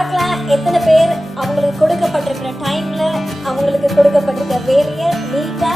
பார்க்கலாம். எத்தனை பேர் அவங்களுக்கு கொடுக்கப்பட்டிருக்கிற டைம்ல அவங்களுக்கு கொடுக்கப்பட்டிருக்கிற வேலையை நீட்டா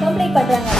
கம்ப்ளீட் பண்ணுறாங்க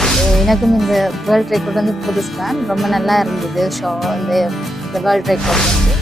எனக்கும் இந்த வேர்ல்ட் ரெக்கார்ட் வந்து புதுசு தான் ரொம்ப நல்லா இருந்தது. ஷோ வந்து இந்த வேர்ல்ட் ரெக்கார்ட் வந்து.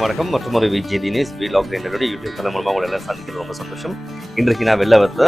அனைவருக்கும் வணக்கம். மற்றும் ஒரு விஜய் தினேஷ் வீலாக் என்னோட யூடியூப் சேனல் மூலமாக உங்களை எல்லாம் சந்திக்கிறது ரொம்ப சந்தோஷம். இன்றைக்கு நான் வெளில வந்து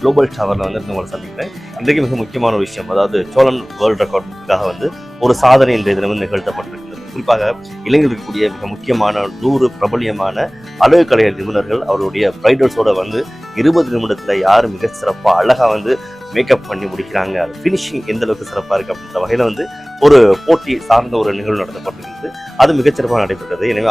குளோபல் டவரில் வந்து உங்களை சந்திக்கிறேன். இன்றைக்கு மிக முக்கியமான ஒரு விஷயம் அதாவது சோழன் வேர்ல்ட் ரெக்கார்டுக்காக வந்து ஒரு சாதனை இன்றைய தினம் வந்து நிகழ்த்தப்பட்டிருக்கிறது. குறிப்பாக இலங்கையில் இருக்கக்கூடிய மிக முக்கியமான நூறு பிரபலியமான அழகு கலை நிபுணர்கள் அவருடைய பிரைடல்ஸோட வந்து இருபது நிமிடத்தில் யார் மிக சிறப்பாக அழகாக வந்து மேக்கப் பண்ணி முடிக்கிறாங்க. அது ஃபினிஷிங் எந்த அளவுக்கு சிறப்பாக இருக்குது அப்படின்ற வகையில் வந்து ஒரு போட்டி சார்ந்த ஒரு நிகழ்வு நடத்தப்பட்டிருக்கிறது அது மிகச்சிறப்பாக நடைபெற்றது. எனவே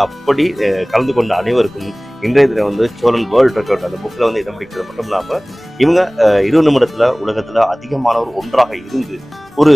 அப்படி கலந்து கொண்ட அனைவருக்கும் இன்றைய தினம் வந்து சோழன் வேர்ல்ட் ரெக்கார்ட் அந்த புக்கில் வந்து இடம் பிடிக்கிறது மட்டும் இல்லாமல் இவங்க இருபது நிமிடத்தில் உலகத்தில் அதிகமானவர் ஒன்றாக இருந்து ஒரு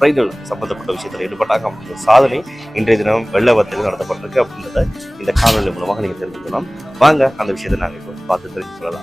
பிரைடல் சம்பந்தப்பட்ட விஷயத்தில் ஈடுபட்டாங்க. அப்படின்ற சாதனை இன்றைய தினம் வெள்ளவத்தில் நடத்தப்பட்டிருக்கு. அப்படின்றத இந்த காணொலி மூலமாக நீங்கள் தெரிஞ்சுக்கலாம் வாங்க அந்த விஷயத்தை நாங்கள் இப்போ பார்த்து தெரிஞ்சு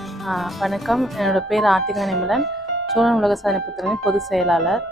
வணக்கம். என்னோட பேர் ஆர்த்திகா நிமலன். சோழன் உலக சாதனை புத்திரனின் பொது செயலாளர்.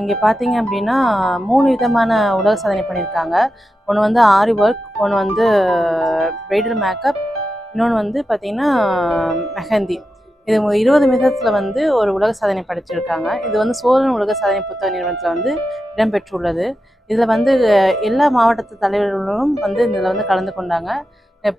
இங்கே பார்த்தீங்க அப்படின்னா மூணு விதமான உலக சாதனை பண்ணியிருக்காங்க. ஒன்று வந்து ஆரி ஒர்க் ஒன்று வந்து பிரைடல் மேக்கப் இன்னொன்று வந்து பார்த்தீங்கன்னா மெஹந்தி. இது இருபது விதத்தில் வந்து ஒரு உலக சாதனை படைச்சிருக்காங்க. இது வந்து சோழன் உலக சாதனை புத்தக நிறுவனத்தில் வந்து இடம்பெற்றுள்ளது. இதில் வந்து எல்லா மாவட்டத்து தலைவர்களும் வந்து இதில் வந்து கலந்து கொண்டாங்க.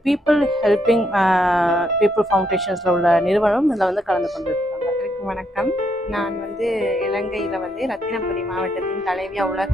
பீப்புள் ஹெல்பிங் பீப்புள் ஃபவுண்டேஷன்ஸில் உள்ள நிறுவனம் இதில் வந்து கலந்து கொண்டிருக்கு அனைவருக்கும் வணக்கம். நான் வந்து இலங்கையில் வந்து ரத்தினபுரி மாவட்டத்தின் தலைவியா உலக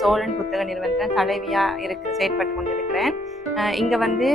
சோழன் புத்தக நிறுவனத்தில் தலைவியாக இருக்கு செயற்பட்டு கொண்டிருக்கிறேன். இங்கே வந்து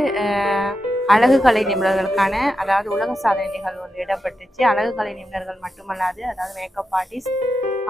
அழகு கலை நிபுணர்களுக்கான அதாவது உலக சாதனை நிகழ்வு வந்து இடம்பெற்றுச்சு. அழகு கலை நிபுணர்கள் மட்டுமல்லாது அதாவது makeup artist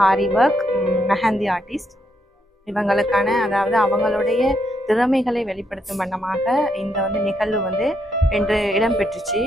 aari work mehndi artist இவங்களுக்கான அதாவது அவங்களுடைய திறமைகளை வெளிப்படுத்தும் வண்ணமாக இந்த வந்து நிகழ்வு வந்து இன்று இடம்பெற்றுச்சு.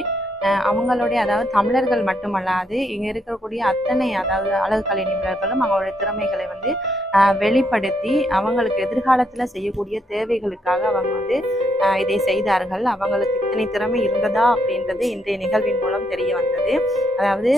அவங்களுடைய அதாவது தமிழர்கள் மட்டுமல்லாது இங்கே இருக்கக்கூடிய அத்தனை அதாவது அழகுக்கலை நிபுணர்களும் அவங்களுடைய திறமைகளை வந்து வெளிப்படுத்தி அவங்களுக்கு எதிர்காலத்தில் செய்யக்கூடிய தேவைகளுக்காக அவங்க வந்து இதை செய்தார்கள். அவங்களுக்கு இத்தனை திறமை இருந்ததா அப்படின்றது இன்றைய நிகழ்வின் மூலம் தெரிய வந்தது. அதாவது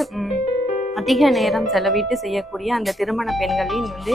அதிக நேரம் செலவிட்டு செய்யக்கூடிய அந்த திருமண பெண்களின் வந்து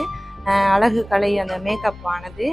அழகு கலை அந்த மேக்கப் ஆனது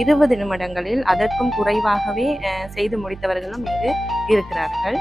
இருபது நிமிடங்களில் அதற்கும் குறைவாகவே செய்து முடித்தவர்களும் இங்கு இருக்கிறார்கள்.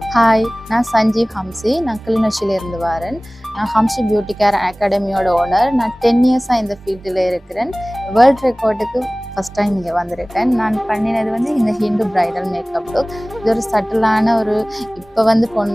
ஹாய் நான் சஞ்சீவ் ஹம்சி. நான் கிளிநொச்சியிலேருந்து வரேன். நான் ஹம்சி பியூட்டி கேர் அகாடமியோட ஓனர் நான் டென் இயர்ஸாக இந்த ஃபீல்டில் இருக்கிறேன். வேர்ல்ட் ரெக்கார்டுக்கு ஃபஸ்ட் டைம் இங்கே வந்திருக்கேன். நான் பண்ணினது வந்து இந்த ஹிந்து பிரைடல் மேக்கப் லுக் இது ஒரு சட்டிலான ஒரு இப்போ வந்து பொன்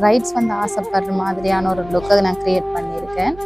பிரைட்ஸ் வந்து ஆசைப்படுற மாதிரியான ஒரு லுக்கை நான் க்ரியேட் பண்ணியிருக்கேன்.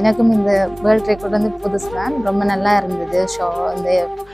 எனக்கும் இந்த வேர்ல்ட் ரெக்கார்ட் வந்து புதுசு தான். ரொம்ப நல்லா இருந்தது. ஷோ இந்த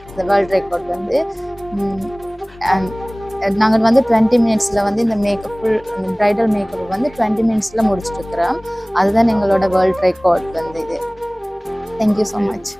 இந்த வேர்ல்ட் ரெக்கார்ட் வந்து. அண்ட் நாங்கள் வந்து டுவெண்ட்டி மினிட்ஸில் வந்து இந்த மேக்கப் ஃபுல் ப்ரைடல் மேக்கப் வந்து டுவெண்ட்டி மினிட்ஸில் முடிச்சிட்ருக்குறோம் அதுதான் எங்களோட வேர்ல்ட் ரெக்கார்ட் வந்து இது. தேங்க்யூ ஸோ மச்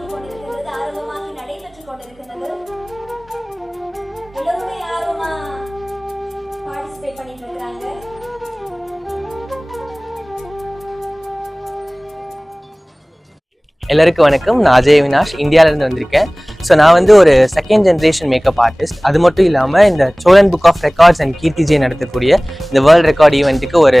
எல்லாருக்கும் வணக்கம். நான் அஜய் அவினாஷ். இந்தியாவிலேருந்து வந்திருக்கேன். ஸோ நான் வந்து ஒரு செகண்ட் ஜென்ரேஷன் மேக்கப் ஆர்டிஸ்ட் அது மட்டும் இல்லாமல் இந்த Cholan book of records and Keerthi நடத்தக்கூடிய இந்த வேர்ல்ட் ரெக்கார்ட் ஈவெண்ட்டுக்கு ஒரு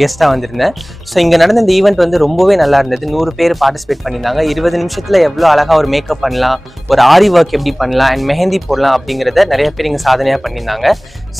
கெஸ்ட்டாக வந்திருந்தேன். ஸோ இங்கே நடந்த இந்த ஈவெண்ட் வந்து ரொம்பவே நல்லா இருந்தது. நூறு பேர் பார்ட்டிசிபேட் பண்ணியிருந்தாங்க. இருபது நிமிஷத்தில் எவ்வளோ அழகாக ஒரு மேக்கப் பண்ணலாம் ஒரு ஆரி ஒர்க் எப்படி பண்ணலாம் அண்ட் மெஹந்தி போடலாம் அப்படிங்கிறத நிறைய பேர் இங்கே சாதனையாக பண்ணியிருந்தாங்க.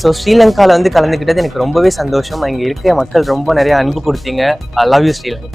ஸோ ஸ்ரீலங்காவில் வந்து கலந்துக்கிட்டது எனக்கு ரொம்பவே சந்தோஷம் இங்கே இருக்க. மக்கள் ரொம்ப நிறைய அன்பு கொடுத்தீங்க. I love you Sri Lanka.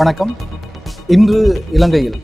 வணக்கம். இன்று இலங்கையில்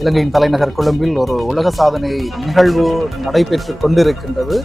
இலங்கையின் தலைநகர் கொழும்பில் ஒரு உலக சாதனை நிகழ்வு நடைபெற்று கொண்டிருக்கின்றது.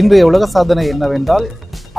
இன்றைய உலக சாதனை என்னவென்றால்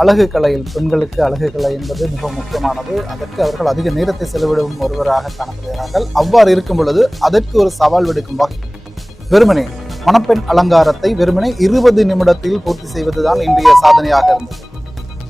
அழகு கலையில் பெண்களுக்கு அழகு கலை என்பது மிக முக்கியமானது. அதற்கு அவர்கள் அதிக நேரத்தை செலவிடும் ஒருவராக காணப்படுகிறார்கள். அவ்வாறு இருக்கும் பொழுது அதற்கு ஒரு சவால் விடுக்கும் வகை வெறுமனே மணப்பெண் அலங்காரத்தை வெறுமனே இருபது நிமிடத்தில் பூர்த்தி செய்வதுதான் இன்றைய சாதனையாக இருந்தது.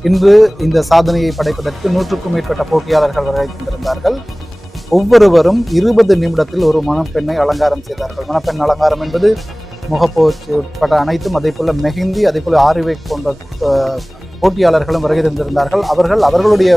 இன்று இந்த சாதனையை படைப்பதற்கு நூற்றுக்கும் மேற்பட்ட போட்டியாளர்கள் வரை தந்திருந்தார்கள் ஒவ்வொருவரும் இருபது நிமிடத்தில் ஒரு மணப்பெண்ணை அலங்காரம் செய்தார்கள். மணப்பெண் அலங்காரம் என்பது முகப்போச்சு உட்பட அனைத்தும் அதே போல மெஹிந்தி அதே போல ஆரிவை போன்ற போட்டியாளர்களும் வருகை தந்திருந்தார்கள். அவர்கள் அவர்களுடைய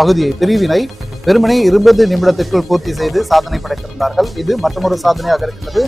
பகுதியை பிரிவினை வெறுமனே இருபது நிமிடத்திற்குள் பூர்த்தி செய்து சாதனை படைத்திருந்தார்கள். இது மற்றொரு சாதனையாக இருக்கிறது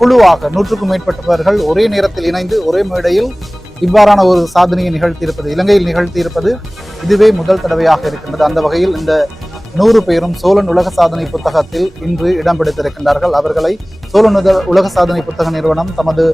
குழுவாக நூற்றுக்கும் மேற்பட்டவர்கள் ஒரே நேரத்தில் இணைந்து ஒரே மேடையில் இவ்வாறான ஒரு சாதனையை நிகழ்த்தியிருப்பது இலங்கையில் நிகழ்த்தியிருப்பது இதுவே முதல் தடவையாக இருக்கின்றது. அந்த வகையில் இந்த நூறு பேரும் சோழன் உலக சாதனை புத்தகத்தில் இன்று இடம்பெடித்திருக்கின்றார்கள் அவர்களை சோழன் உலக சாதனை புத்தக நிறுவனம் தமது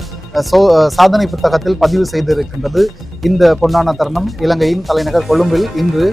சோ சாதனை புத்தகத்தில் பதிவு செய்திருக்கின்றது. இந்த பொன்னான தருணம் இலங்கையின் தலைநகர் கொழும்பில் இன்று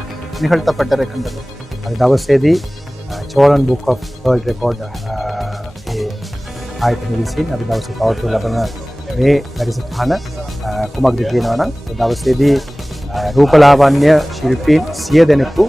நிகழ்த்தப்பட்டிருக்கின்றது. அது செய்தி. Cholan book of world record ஆயிரத்தி நிகழ்ச்சி அது தவசி பவர்ஃபுல்லான மே பரிசுக்கான කුමක්ද කියනවනම් දවසේදී රූපලාවන්‍ය ශිල්පීන් සිය දෙනෙකු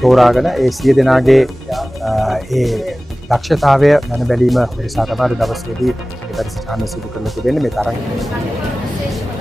තෝරාගෙන ඒ සිය දෙනාගේ අ, ඒ දක්ෂතාවය මැන බැලීම නිසා තමයි අද දවසේදී මේ වැඩසටහන සිදු කරලා තිබෙන්නේ. මේ තරඟ